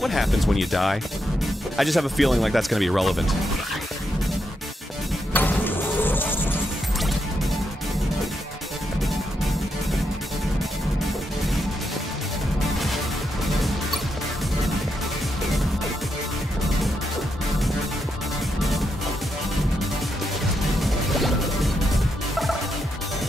What happens when you die? I just have a feeling like that's going to be irrelevant.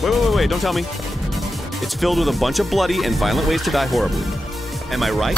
Wait, wait, wait, wait, don't tell me. It's filled with a bunch of bloody and violent ways to die horribly. Am I right?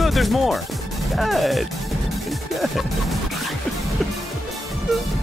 Good, there's more. Good.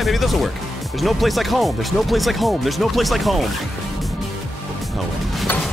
Hey, maybe this will work. There's no place like home. There's no place like home. There's no place like home. Oh well.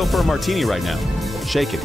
Go for a martini right now. Shake it,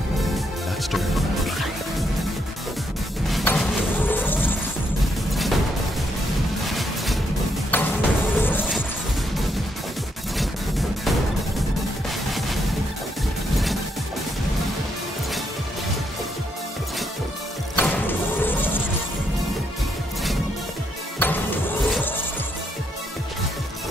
not stir.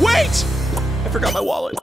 Wait! I forgot my wallet.